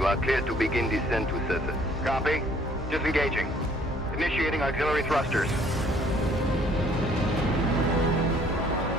Prepare to begin descent to surface. Copy. Disengaging. Initiating auxiliary thrusters.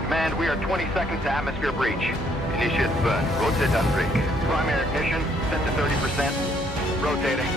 Command, we are 20 seconds to atmosphere breach. Initiate burn. Rotate on rig. Primary ignition, set to 30%. Rotating.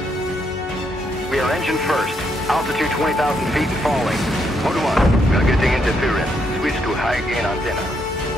We are engine first. Altitude 20,000 feet and falling. Mode 1. We are getting interference. Switch to high gain antenna.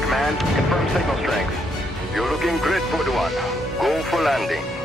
Command, confirm signal strength. You're looking great, Mode 1. Go for landing.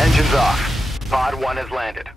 Engines off. Pod 1 has landed.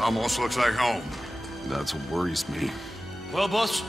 Almost looks like home. That's what worries me. Well, boss,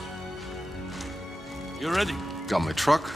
you ready? Got my truck.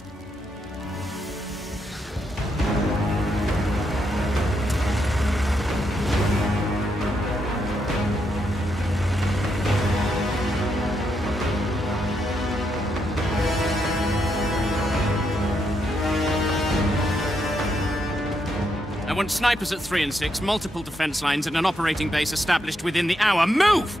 I want snipers at 3 and 6, multiple defense lines, and an operating base established within the hour. Move!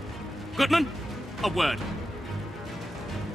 Goodman, a word.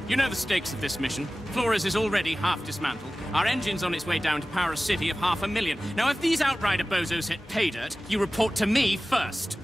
You know the stakes of this mission. Flores is already half dismantled. Our engine's on its way down to power a city of half a million. Now, if these Outrider bozos hit pay dirt, you report to me first.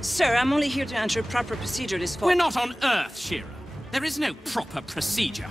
Sir, I'm only here to ensure proper procedure this followed. We're not on Earth, Shira. There is no proper procedure.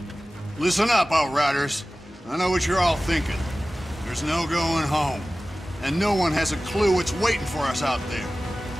Listen up, Outriders. I know what you're all thinking. There's no going home. And no one has a clue what's waiting for us out there.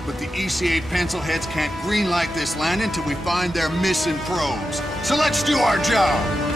But the ECA pencilheads can't greenlight this land until we find their missing probes. So let's do our job!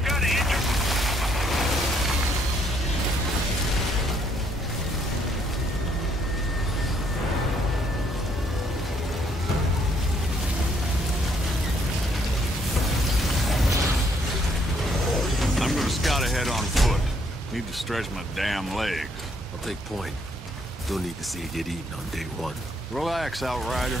Relax, Outrider.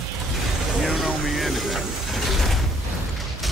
You don't owe me anything.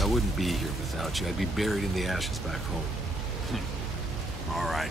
I wouldn't be here without you. I'd be buried in the ashes back home. Hmm. All right.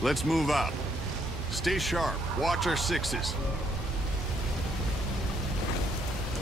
Let's move out. Stay sharp. Watch our sixes.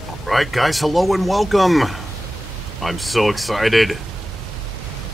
All right, guys, hello and welcome. I'm so excited.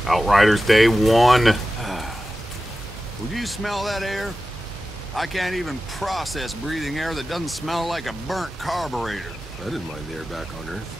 Outriders Day 1. Ah. Would you smell that air? I can't even process breathing air that doesn't smell like a burnt carburetor. I didn't mind the air back on Earth.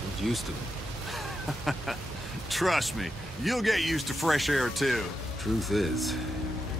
I was used to it. Trust me, you'll get used to fresh air too. Truth is,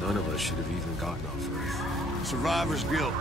none of us should have even gotten off Earth. Survivor's guilt.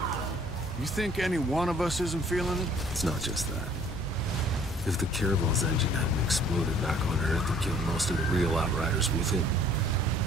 You think any one of us isn't feeling it? It's not just that. If the Caravel's engine hadn't exploded back on Earth and killed most of the real Outriders with it,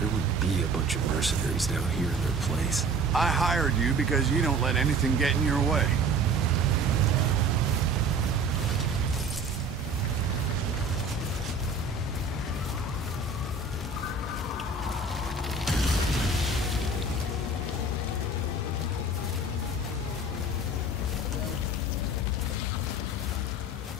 there would be a bunch of mercenaries down here in their place. I hired you because you don't let anything get in your way.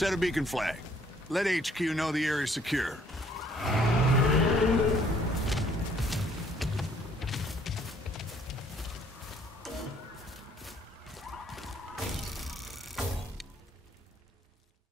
Set a beacon flag. Let HQ know the area's secure.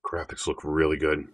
Graphics look really good.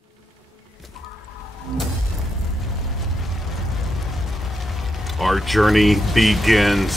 Our journey begins.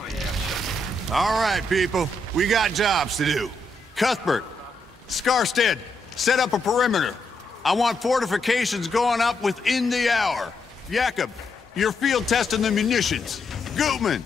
Oh, All right, people. We got jobs to do. Cuthbert, Scarstead, set up a perimeter. I want fortifications going up within the hour. Jakub, you're field testing the munitions. Gutman,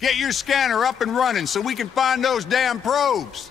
get your scanner up and running so we can find those damn probes.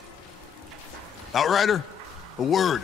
Outrider, a word.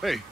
Hey.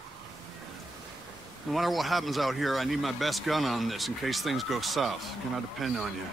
No matter what happens out here, I need my best gun on this in case things go south. Can I depend on you?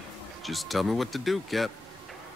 Just tell me what to do, Cap.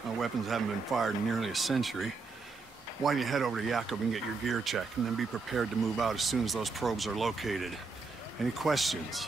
My weapons haven't been fired in nearly a century. Why don't you head over to Jakub and get your gear checked, and then be prepared to move out as soon as those probes are located. Any questions?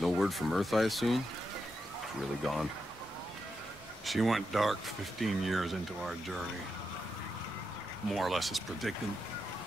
No word from Earth, I assume? It's really gone. She went dark 15 years into our journey. More or less as predicted.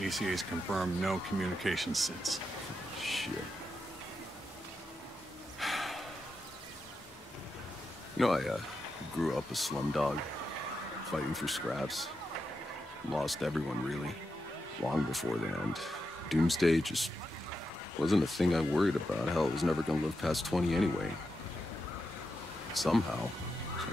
ECA's confirmed no communication since. Shit. You know, I uh, grew up a slum dog, fighting for scraps. Lost everyone, really. Long before the end. Doomsday just wasn't a thing I worried about. Hell, I was never gonna live past 20 anyway. Somehow.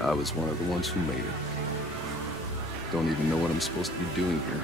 I was one of the ones who made it. Don't even know what I'm supposed to be doing here.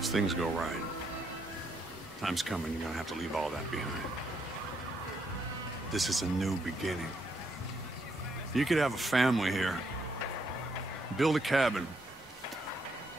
As things go right, time's coming you're gonna have to leave all that behind. This is a new beginning. You could have a family here. Build a cabin.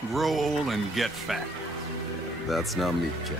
Grow old and get fat. That's not me, Cap.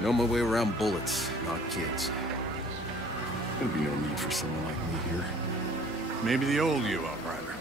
Know my way around bullets, not kids. There'll be no need for someone like me here. Maybe the old you, Outrider.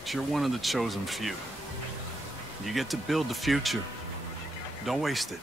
But you're one of the chosen few. You get to build the future. Don't waste it.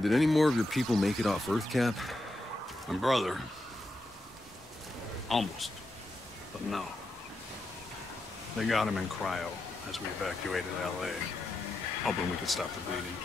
Did any more of your people make it off Earth, Cap? My brother. Almost. But no. They got him in cryo as we evacuated L.A. Hoping we could stop the bleeding.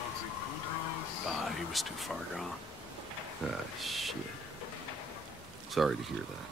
But he was too far gone. Ah, shit. Sorry to hear that.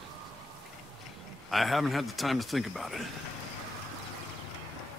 I haven't had the time to think about it.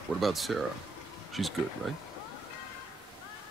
What about Sarah? She's good, right?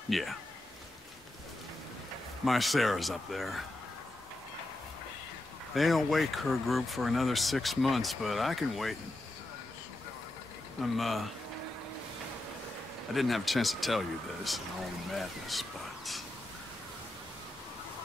Yeah. My Sarah's up there. They don't wake her group for another six months, but I can wait. I'm, uh... I didn't have a chance to tell you this in all the madness, but...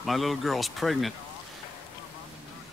My little girl's pregnant.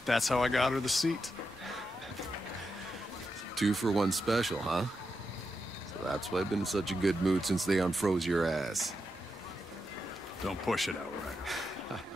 That's how I got her the seat. Two for one special, huh? So that's why I've been in such a good mood since they unfroze your ass. Don't push it, Outrider.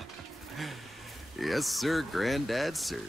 Yes, sir, Granddad, sir.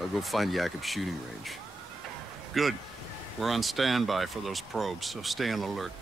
I'll go find Jakub's shooting range. Good. We're on standby for those probes, so stay on alert.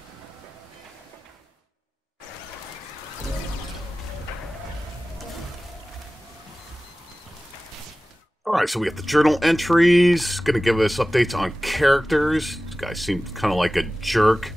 All right, so we got the journal entries. Going to give us updates on characters. This guy seems kind of like a jerk.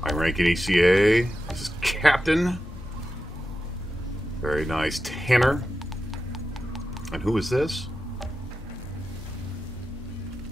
High ranking ECA. This is Captain. Very nice. Tanner. And who is this?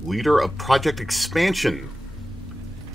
Leader of Project Expansion.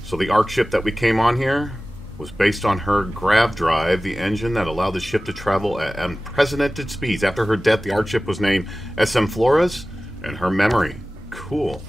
So the ARC ship that we came on here was based on her grav drive, the engine that allowed the ship to travel at unprecedented speeds. After her death, the ARC ship was named SM Flores in her memory. Cool.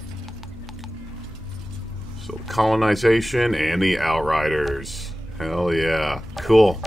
So colonization and the Outriders. Hell yeah. Cool.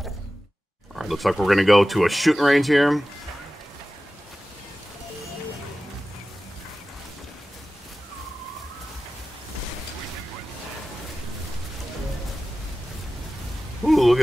Alright, looks like we're gonna go to a shooting range here.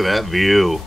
At that view.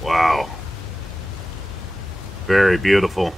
Wow. Very beautiful.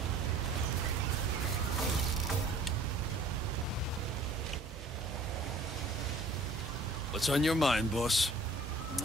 What's on your mind, boss?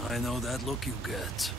I know that look you get.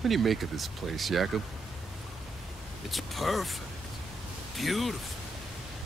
What do you make of this place, Jakub? It's perfect. beautiful.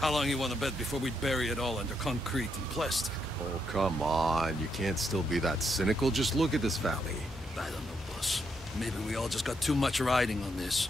How long you want to bet before we bury it all under concrete and plastic? Oh, come on. You can't still be that cynical. Just look at this valley. I don't know, boss. Maybe we all just got too much riding on this.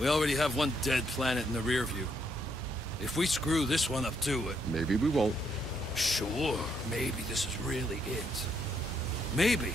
We already have one dead planet in the rear view. If we screw this one up too, it... Maybe we won't. Sure, maybe this is really it. Maybe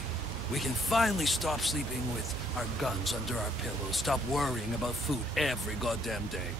we can finally stop sleeping with our guns under our pillows, stop worrying about food every goddamn day.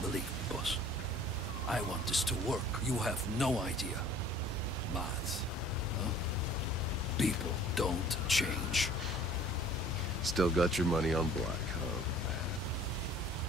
Believe me, boss. I want this to work. You have no idea. But, huh? people don't change. Still got your money on black, huh?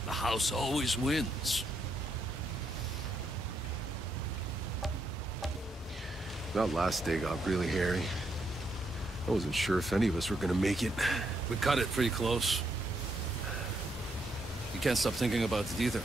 The house always wins. That last day got really hairy. I wasn't sure if any of us were gonna make it. We cut it pretty close. You can't stop thinking about it either.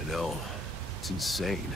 I know. It's insane.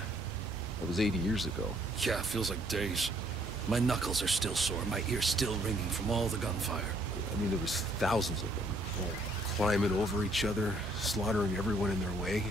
That was 80 years ago. Yeah, it feels like days. My knuckles are still sore, my ears still ringing from all the gunfire. I mean, there was thousands of them, all climbing over each other, slaughtering everyone in their way.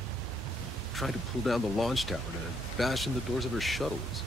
Tried to pull down the launch tower to bash in the doors of our shuttles.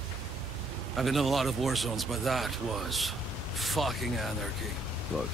I've been in a lot of war zones, but that was fucking anarchy. Look,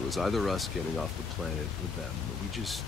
it was either us getting off the planet or them, but we just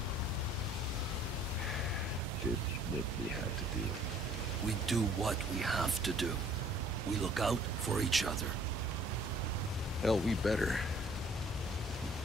did what we had to do. We do what we have to do. We look out for each other. Hell, we better.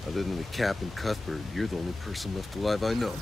Other than the Cap and Cuthbert, you're the only person left alive I know.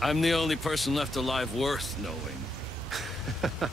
I'm the only person left alive worth knowing.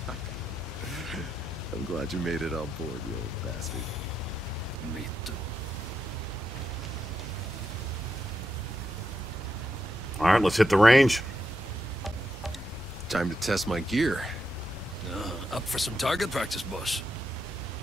I'm glad you made it on board, you old bastard. Me too. All right, let's hit the range. Time to test my gear. Uh, up for some target practice, boss.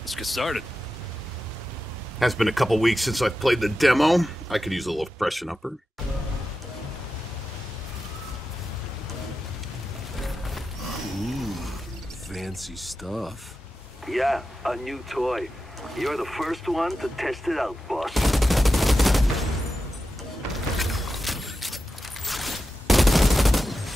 Let's get started. Has been a couple weeks since I've played the demo. I could use a little freshen upper. Fancy stuff. Yeah, a new toy. You're the first one to test it out, boss.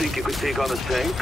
Think you could take on a tank?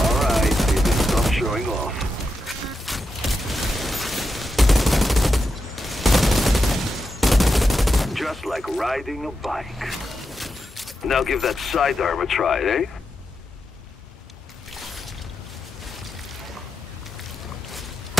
Alright, baby, stop showing off. Just like riding a bike. Now give that sidearm a try, eh?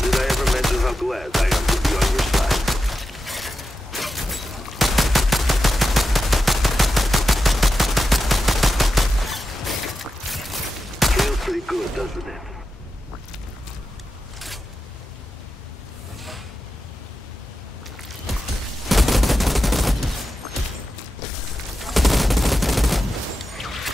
Did I ever mention how glad I am to be on your side? Feels pretty good, doesn't it?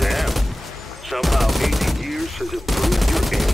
Damn. Somehow 80 years has improved your aim.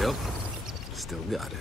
Yep. Still got it.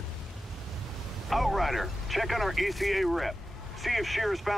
Outrider, check on our ECA rep. See if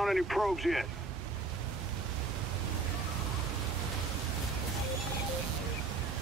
Shearer's found any probes yet.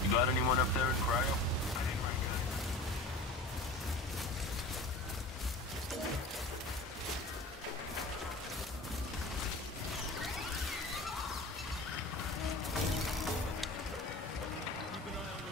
You got anyone up there in cryo?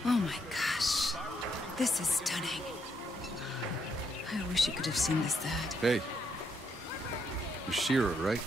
Oh my gosh. This is stunning. I wish you could have seen this, Dad. Hey. Shira, right?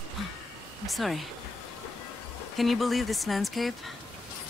I'm sorry. Can you believe this landscape?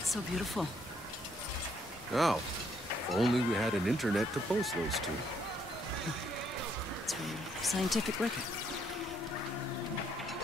It's so beautiful. Oh. If only we had an internet to post those to. It's from scientific record.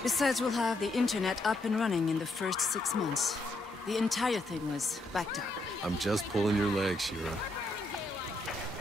Besides, we'll have the internet up and running in the first six months. The entire thing was backed up. I'm just pulling your leg, Shira.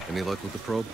Any luck with the probe?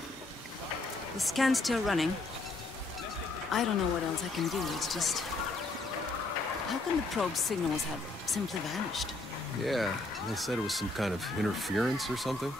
The scan's still running. I don't know what else I can do. It's just... How can the probe signals have simply vanished? Yeah, they said it was some kind of interference or something.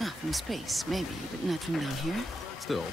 Ah, from space, maybe, but not from down here. Still,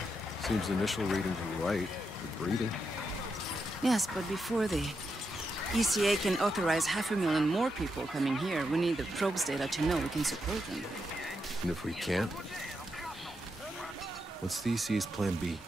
seems the initial readings were right. The breathing. Yes, but before the ECA can authorize half a million more people coming here, we need the probes data to know we can support them. And if we can't? What's the ECA's plan B?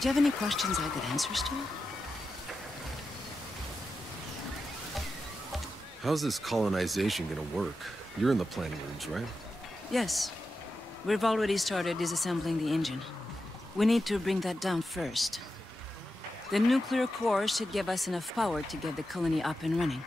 Do you have any questions I could answers to? How's this colonization gonna work? You're in the planning rooms, right? Yes. We've already started disassembling the engine. We need to bring that down first. The nuclear core should give us enough power to get the colony up and running.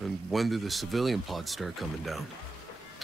And when do the civilian pods start coming down?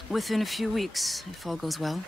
Within a few weeks, if all goes well.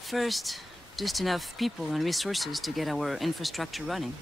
First, just enough people and resources to get our infrastructure running.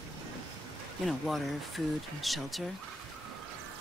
You know, water, food, shelter.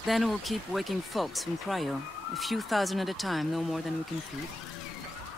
Then we'll keep waking folks from cryo, a few thousand at a time, no more than we can feed.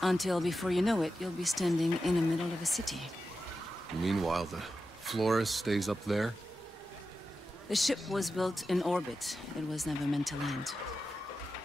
Until before you know it, you'll be standing in the middle of a city. Meanwhile, the Flores stays up there? The ship was built in orbit. It was never meant to land.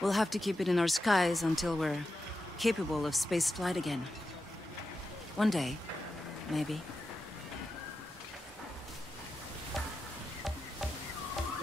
We'll have to keep it in our skies until we're capable of space flight again. One day, maybe.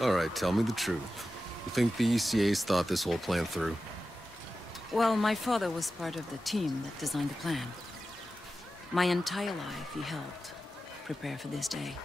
All right, tell me the truth. You think the ECA's thought this whole plan through? Well, my father was part of the team that designed the plan. My entire life, he helped prepare for this day.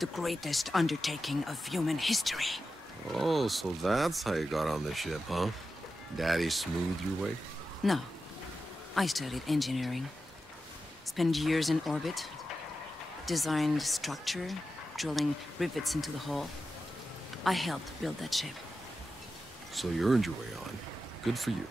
The greatest undertaking of human history. Oh, so that's how you got on the ship, huh? Daddy smoothed your way? No. I studied engineering. Spent years in orbit. Designed structure, drilling rivets into the hull. I helped build that ship. So you earned your way on. Good for you.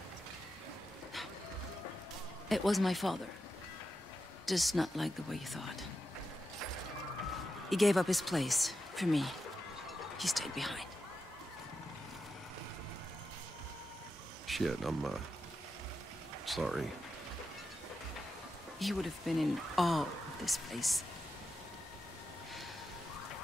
It was my father. Just not like the way you thought. He gave up his place for me. He stayed behind. Shit, I'm, uh... Sorry. He would have been in awe of this place.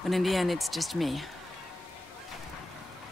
But in the end, it's just me.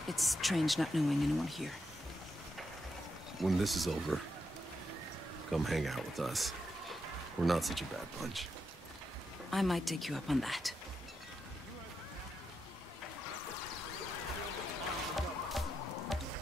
It's strange not knowing anyone here. When this is over, come hang out with us. We're not such a bad bunch. I might take you up on that.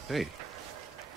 Hey,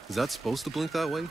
is that supposed to blink that way?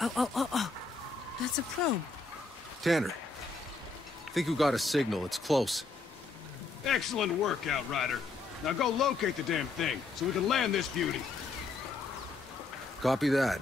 Oh, oh, oh, oh. That's a probe. Tanner, I think we got a signal. It's close. Excellent work, Outrider. Now go locate the damn thing, so we can land this beauty. Copy that.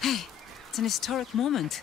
Hey, it's an historic moment.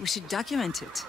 We should document it.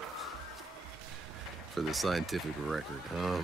For the scientific record, huh?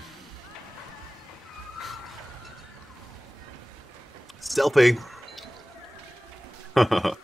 Selfie.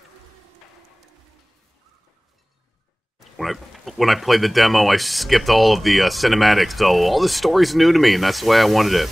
when I when I played the demo, I skipped all of the uh, cinematics, so all the story's new to me, and that's the way I wanted it.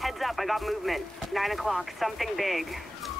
Heads up, I got movement. Nine o'clock, something big.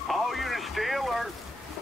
All units stay alert.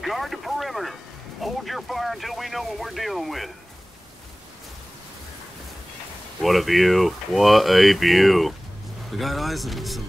Guard the perimeter. Hold your fire until we know what we're dealing with. What a view! What a view! We got eyes on some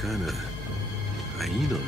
kind of hyena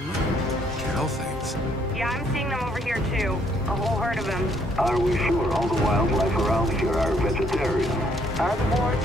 cow things. Yeah, I'm seeing them over here too. A whole herd of them. Are we sure all the wildlife around here are vegetarian? Herbivores?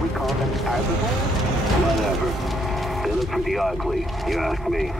We call them herbivores? Whatever. They look pretty ugly, you ask me.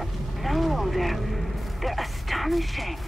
No, they're they're astonishing.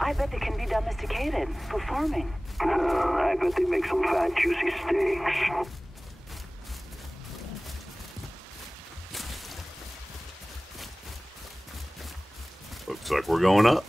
I bet they can be domesticated for farming. Uh, I bet they make some fat, juicy steaks. Looks like we're going up.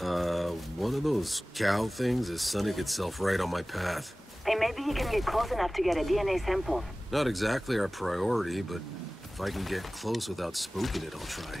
Uh, one of those cow things is sunning itself right on my path. Hey, maybe you can get close enough to get a DNA sample. Not exactly our priority, but if I can get close without spooking it, I'll try.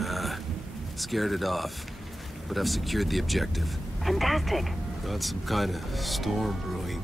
Nah, scared it off. But I've secured the objective. Fantastic. Got some kind of storm brewing.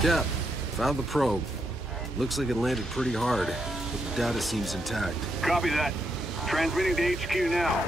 Cap, found the probe. Looks like it landed pretty hard, but the data seems intact. Copy that. Transmitting to HQ now.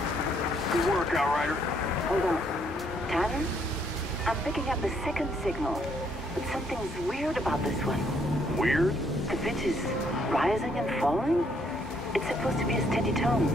Good work, Outrider. Hold on. Tanner? I'm picking up the second signal, but something's weird about this one. Weird? The pitch is rising and falling? It's supposed to be a steady tone.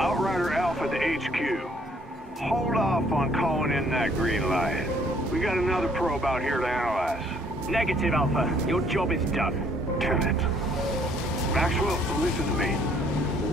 Outrider Alpha to HQ. Hold off on calling in that green light. We got another probe out here to analyze. Negative, Alpha. Your job is done. Damn it. Maxwell, listen to me.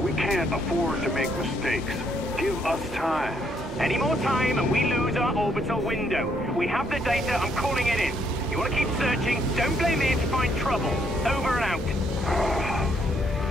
We can't afford to make mistakes. Give us time. Any more time and we lose our orbital window. We have the data, I'm calling it in. You want to keep searching, don't blame me if you find trouble. Over and out.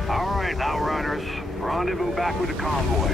All right, Outriders. Rendezvous back with the convoy.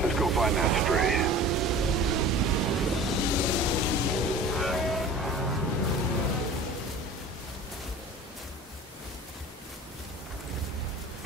Let's go find that stray.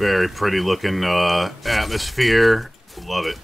Very pretty looking uh, atmosphere. Love it.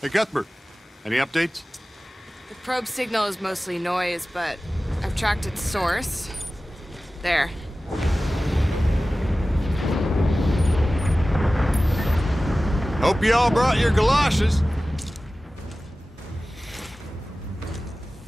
Hey, Cuthbert. Any updates? The probe signal is mostly noise, but I've tracked its source. There. Hope you all brought your galoshes.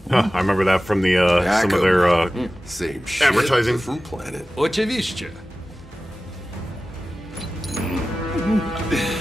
Huh, I remember that from the uh, some of their uh, Same shit, advertising. different planet. Oczywiście.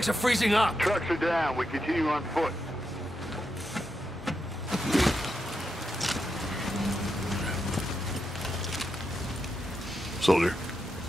Electronics are freezing up. Trucks are down. We continue on foot. Soldier,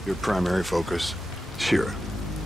your primary focus, Shira.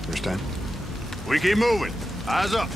Understand? We keep moving. Eyes up.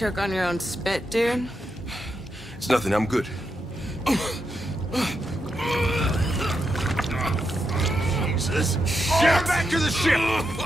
Choke on your own spit, dude. It's nothing, I'm good. Jesus. Get back to the ship!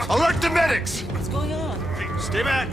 Alert the medics! What's going on? Stay back!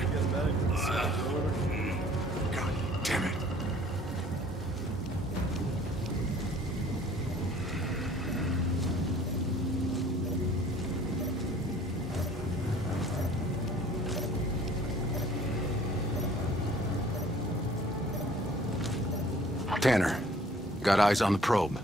Got eyes on the probe.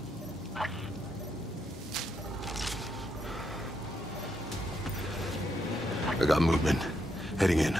I got movement. Heading in.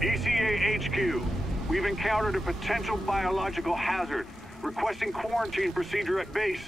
ECA HQ. We've encountered a potential biological hazard. Requesting quarantine procedure at base.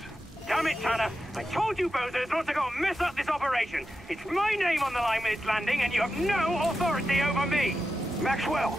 Damn it, Tanner! I told you bozos not to go and mess up this operation. It's my name on the line with its landing, and you have no authority over me. Maxwell!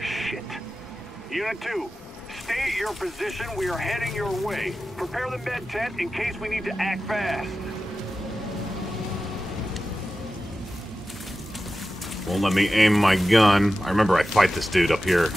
Shit. Unit 2, stay at your position. We are heading your way. Prepare the med tent in case we need to act fast. Won't let me aim my gun. I remember I fight this dude up here.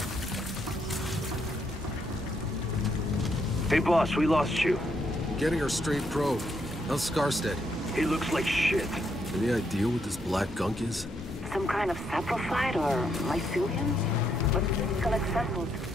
Hey, boss, we lost you. Getting our straight probe. How's Scarstead? He looks like shit. Any idea what this black gunk is? Some kind of saprophyte or mycelium? But collect samples. He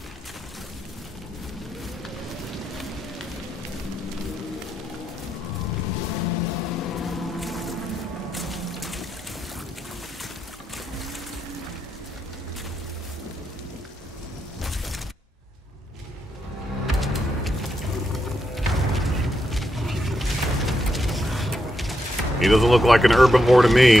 doesn't look like an herbivore to me.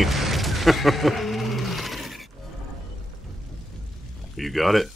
you got it.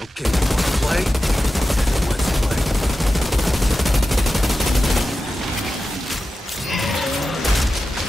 Okay, play? Let's play.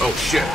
Oh shit.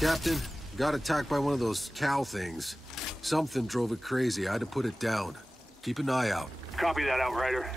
Captain, got attacked by one of those cow things. Something drove it crazy. I had to put it down. Keep an eye out. Copy that, Outrider.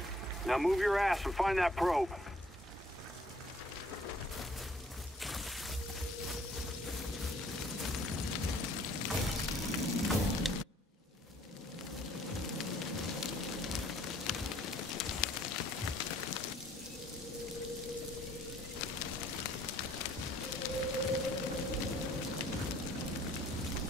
Now move your ass and find that probe.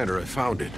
Tanner, I found it.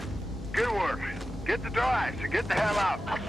Good work. Get the drive, and get the hell out.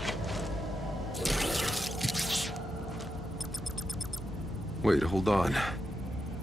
Wait, hold on.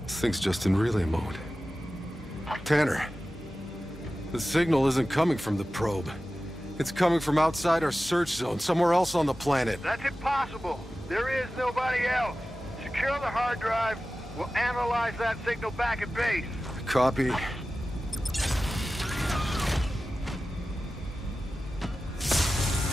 This thing's just in relay mode. Tanner, the signal isn't coming from the probe. It's coming from outside our search zone, somewhere else on the planet. That's impossible. There is nobody else. Secure the hard drive. We'll analyze that signal back at base. Copy.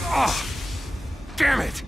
Ah! Damn it!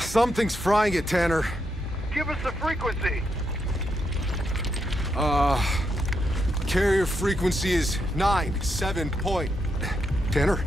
Something's frying it, Tanner. Give us the frequency. Uh... Carrier frequency is 9, 7 point... Tanner?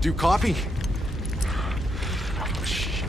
Do you copy? Oh, shit.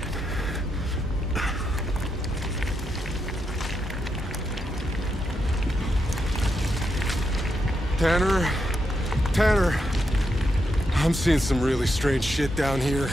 Tanner? Tanner? I'm seeing some really strange shit down here.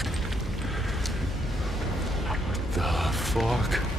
What the fuck?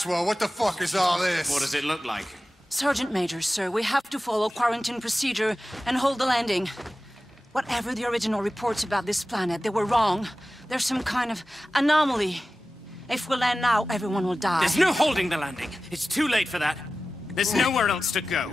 Maxwell, what the fuck is all this? What does it look like? Sergeant Major, sir, we have to follow quarantine procedure and hold the landing. Whatever the original reports about this planet, they were wrong. There's some kind of anomaly. If we land now, everyone will die. There's no holding the landing. It's too late for that. There's nowhere else to go.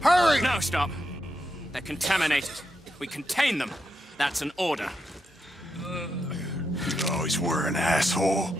Hurry! No, stop. They're contaminated. We contain them. That's an order. You always were an asshole.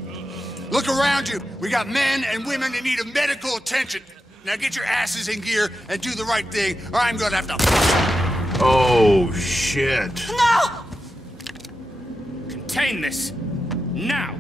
Look around you. We got men and women in need of medical attention. Now get your asses in gear and do the right thing, or I'm gonna have to. Oh, shit. No! Contain this. Now.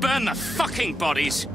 Burn the fucking bodies.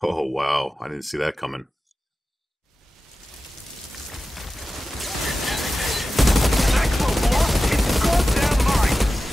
Oh, wow. I didn't see that coming.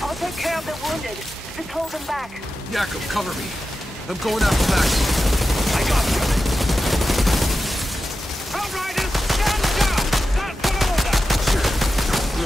I'll take care of the wounded. Just hold them back. Jakub, cover me. I'm going out the back. I got you. Outriders, stand down! That's an order! Sure.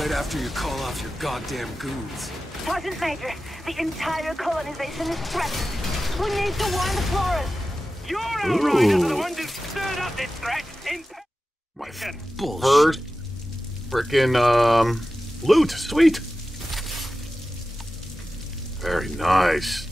Right after you call off your goddamn goons. Sergeant Major, the entire colonization is threatened. We need to warn the Flores. Your outriders are the ones who stirred up this threat in My bullshit. First freaking um loot. Sweet. Very nice.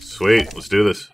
Sweet, let's do this.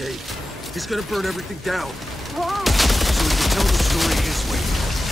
okay? He's gonna burn everything down. Whoa. So he can tell the story his way,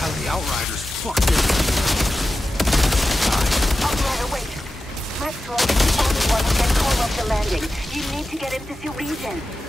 how the Outriders fucked everything up. Operator, wait. Maxwell is the only one who can call off the landing. You need to get him to region.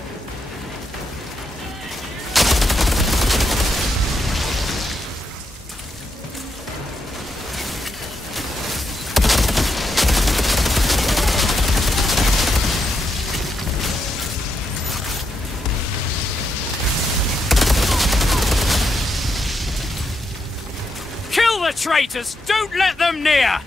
traitors! Don't let them near!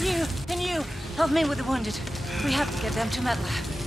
you, and you, help me with the wounded. We have to get them to MedLab.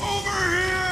Over here!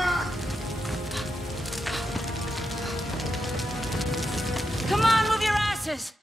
Come on, move your asses!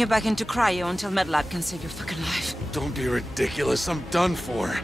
you back into cryo until MedLab can save your fucking life. Don't be ridiculous. I'm done for.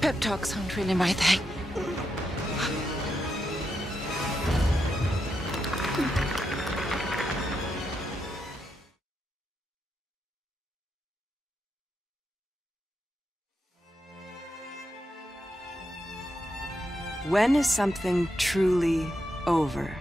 Pep talks aren't really my thing. When is something truly over?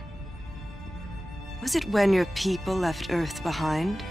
Was it when your people left Earth behind?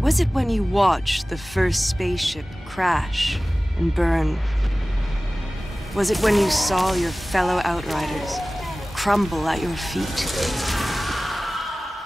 Was it when you watched the first spaceship crash and burn? Was it when you saw your fellow Outriders crumble at your feet?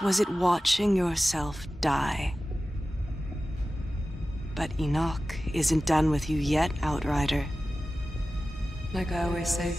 Was it watching yourself die? But Enoch isn't done with you yet, Outrider. Like I always say,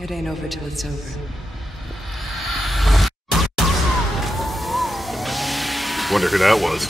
it ain't over till it's over. Wonder who that was.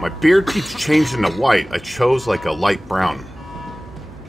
My beard keeps changing to white. I chose like a light brown.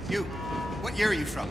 You, what year are you from?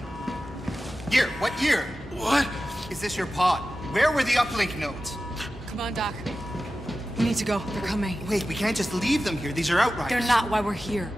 Year, what year? What? Is this your pod? Where were the uplink nodes? Come on, Doc. We need to go. They're coming. Wait, we can't just leave them here. These are outriders. They're not why we're here.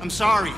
I'm sorry.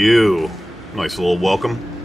You. Nice little welcome.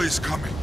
Anomaly's coming.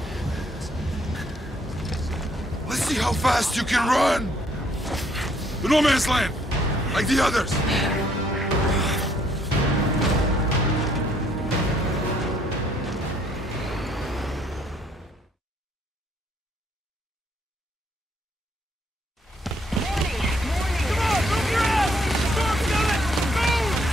Let's see how fast you can run. The no man's land, like the others.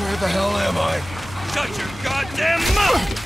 Where the hell am I? Shut your goddamn mouth!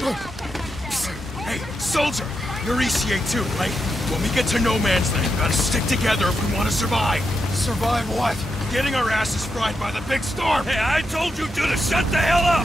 Hey, soldier! You're ECA too, right? When we get to no man's land, we gotta stick together if we want to survive. Survive what? Getting our asses fried by the big storm! Hey, I told you two to shut the hell up!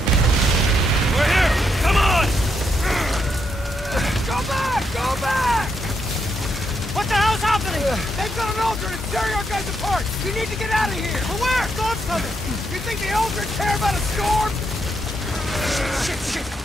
We're here! Come on! Go back! Go back! What the hell's happening? They've got an Altered and tearing our guys apart! You need to get out of here! But where? Storm's coming! You think the Altered care about a storm? Shit, shit, shit!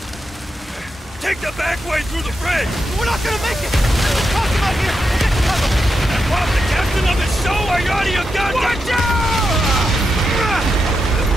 Take the back way through the bridge! We're not gonna make it! Let's cross them out here! We'll get to cover! And while the captain of the show, are you out of your goddamn... Watch out!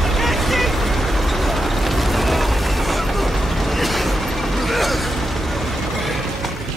I can't see!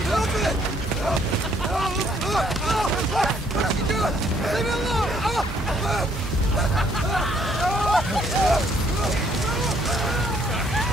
Help it! Help! Help! Help! What's he doing? Leave me alone!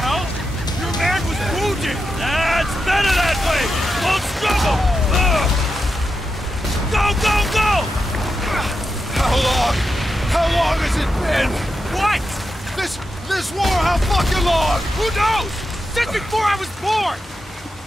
Your man was wounded! That's better that way! Won't struggle! Ugh. Go, go, go! How long? How long has it been? What? This this war, how fucking long? Who knows? Since before I was born!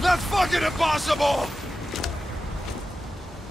That's fucking impossible!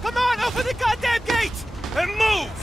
Come on, open the goddamn gate! And move!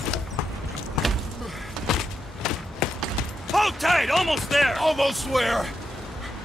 Hold tight, almost there! Almost where?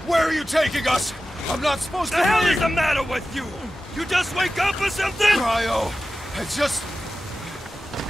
Where are you taking us? I'm not supposed to- the to hell be- is the matter with you? You just wake up or something? Cryo, I just...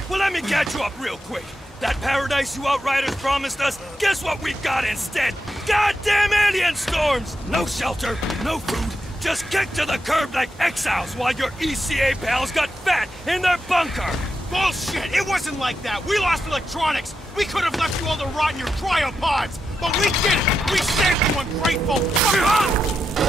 Well, let me catch you up real quick. That paradise you outriders promised us, guess what we got instead? Goddamn alien storms! No shelter, no food, just kicked to the curb like exiles while your ECA pals got fat in their bunker! Bullshit! It wasn't like that! We lost electronics! We could have left you all to rot in your cryopods! But we did it! We saved you ungrateful! Come on!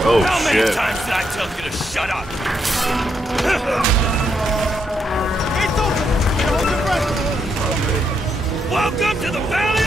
Oh, How many times did I tell you to shut up? Hey, soldier! Hold your breath! Welcome to the Valley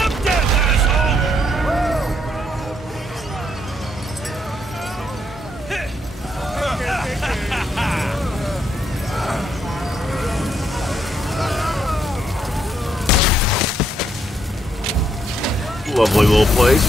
Lovely little place.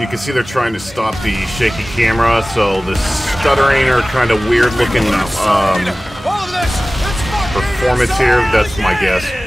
You can see they're trying to stop the shaky camera, so the stuttering or kind of weird looking um, performance here, that's my guess.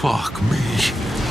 Fuck me.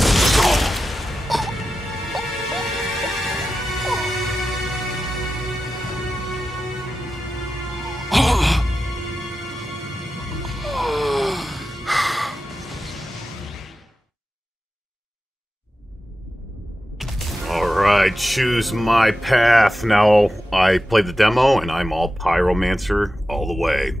Choose my path. Now I played the demo and I'm all pyromancer all the way.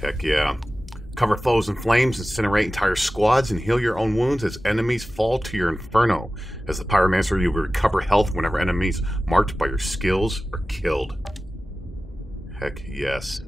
Heck yeah. Cover foes in flames, incinerate entire squads, and heal your own wounds as enemies fall to your inferno. As the pyromancer, you recover health whenever enemies marked by your skills are killed. Heck yes.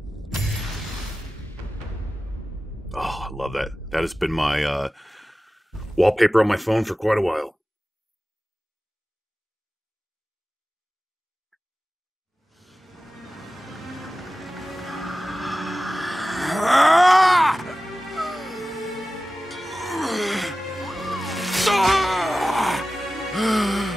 Oh, I love that. That has been my uh, wallpaper on my phone for quite a while.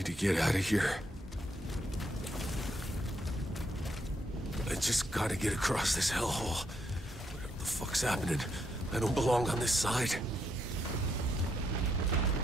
Need to get out of here. I just gotta get across this hellhole. Whatever the fuck's happening, I don't belong on this side.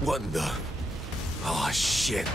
What in the... Oh, shit.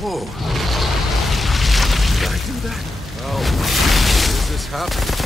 Whoa. How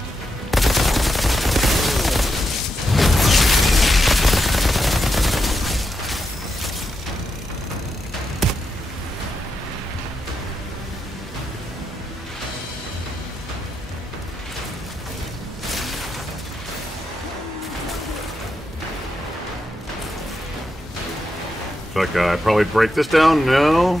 Fuck, uh, I probably break this down? No.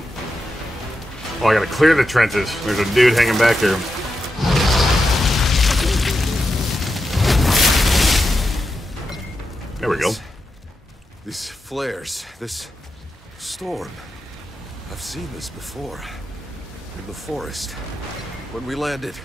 Oh, I gotta clear the trenches. There's a dude hanging back here. There we go. These flares, this storm. I've seen this before. In the forest. When we landed.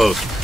But that was close.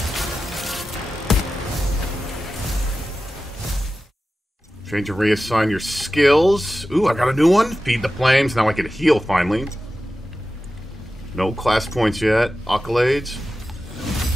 Change and reassign your skills. Ooh, I got a new one. Feed the flames. Now I can heal finally. No class points yet. Accolades.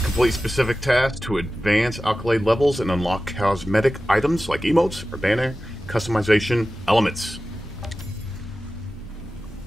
Complete specific tasks to advance accolade levels and unlock cosmetic items like emotes or banner customization elements.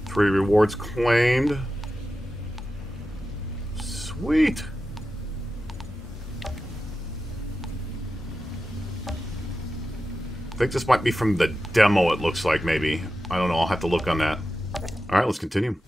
Three rewards claimed. Sweet. I think this might be from the demo, it looks like, maybe. I don't know, I'll have to look on that. Alright, let's continue.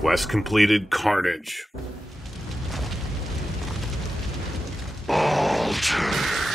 Quest completed, Carnage. I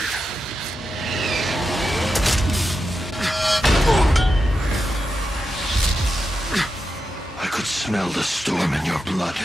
could smell the storm in your blood,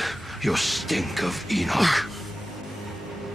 your stink of Enoch.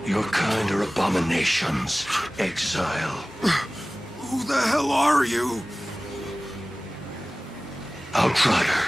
Your kind are abominations, exile. Who the hell are you? Outrider.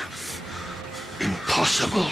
Impossible.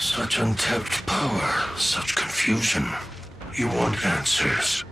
Such untapped power, such confusion. You want answers.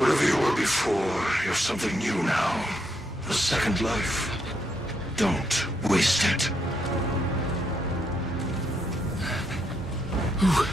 Whatever you were before, you're something new now. A second life. Don't waste it. Who?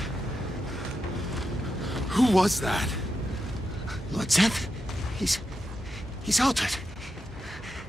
Who was that? Lord Seth? He's... he's altered.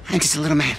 And he's a little man.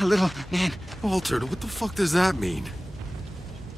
A little man. Altered? What the fuck does that mean?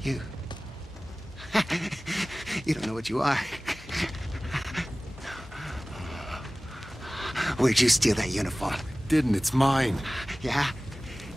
You. you don't know what you are. Where'd you steal that uniform? Didn't, it's mine. Yeah?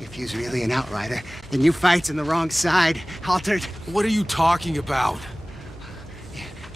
If you's really an outrider, then you fights on the wrong side, altered. What are you talking about?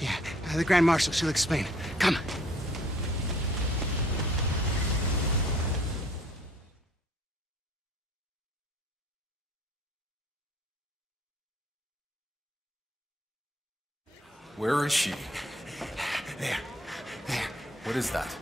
Yeah, uh, the Grand Marshal, she'll explain. Come. Where is she? There. There. What is that?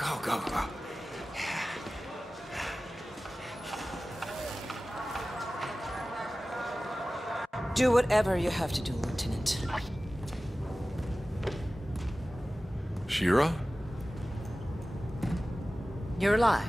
Go, go, go. Do whatever you have to do, Lieutenant. Shira? You're alive.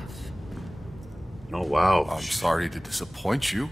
Oh, wow. I'm sorry to disappoint you.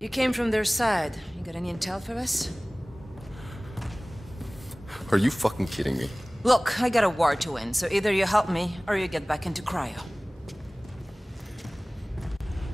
You came from their side. You got any intel for us? Are you fucking kidding me? Look, I got a war to win, so either you help me, or you get back into cryo.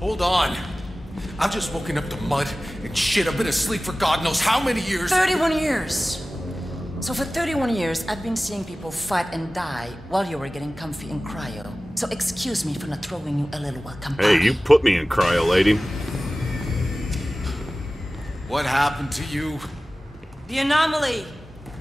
Hold on. I've just woken up to mud and shit. I've been asleep for God knows how many years. 31 years! So for 31 years, I've been seeing people fight and die while you were getting comfy in cryo. So excuse me for not throwing you a little welcome Hey, you put me in cryo, lady. What happened to you? The anomaly!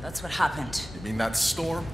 That's what happened. You mean that storm?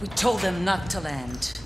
We told them not to land.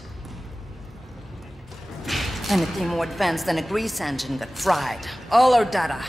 Anything more advanced than a grease engine got fried. All our data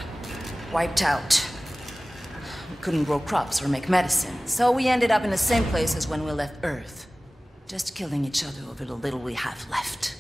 wiped out. We couldn't grow crops or make medicine, so we ended up in the same place as when we left Earth. Just killing each other over the little we have left.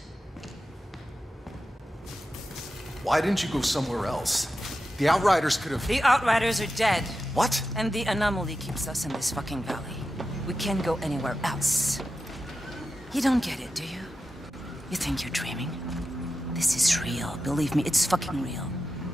Why didn't you go somewhere else? The Outriders could have... The Outriders are dead. What? And the anomaly keeps us in this fucking valley. We can't go anywhere else. You don't get it, do you? You think you're dreaming? This is real. Believe me, it's fucking real.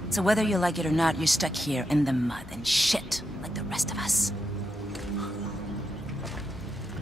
So whether you like it or not, you're stuck here in the mud and shit like the rest of us.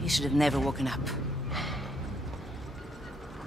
You should have never woken up.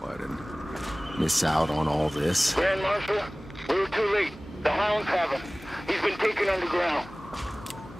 Why didn't miss out on all this? Grand Marshal, we were too late. The Hounds have him. He's been taken underground.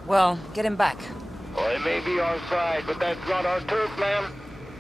Well, get him back. Well, it may be our side, but that's not our turf, ma'am.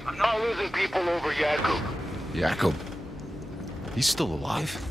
I'm not losing people over Jakub. Jakub. He's still alive?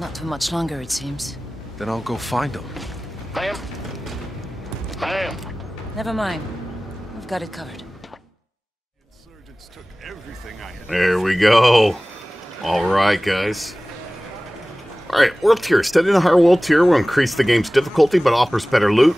Not for much longer, it seems. Then I'll go find him. Ma'am? Ma'am? Never mind. We've got it covered. There we go. Alright, guys. Alright, world tier. Set in a higher world tier will increase the game's difficulty but offers better loot.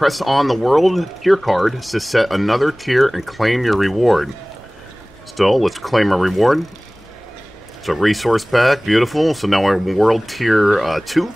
Press on the world tier card to set another tier and claim your reward. So let's claim our reward. It's a resource pack, beautiful. So now we're world tier uh, 2.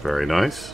Very nice.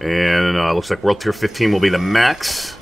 And uh, looks like world tier 15 will be the max.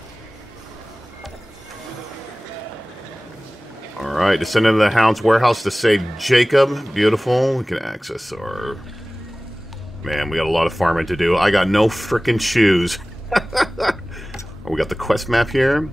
Alright, descend into the Hound's warehouse to save Jakub. Beautiful. We can access our... Man, we got a lot of farming to do. I got no freaking shoes. we got the quest map here.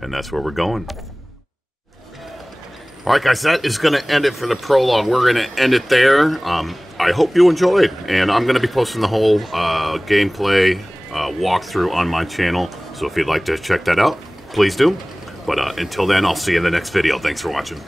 And that's where we're going. Alright guys, that is going to end it for the prologue. We're going to end it there. Um, I hope you enjoyed. And I'm going to be posting the whole uh, gameplay uh, walkthrough on my channel. So if you'd like to check that out, please do. But uh, until then, I'll see you in the next video. Thanks for watching.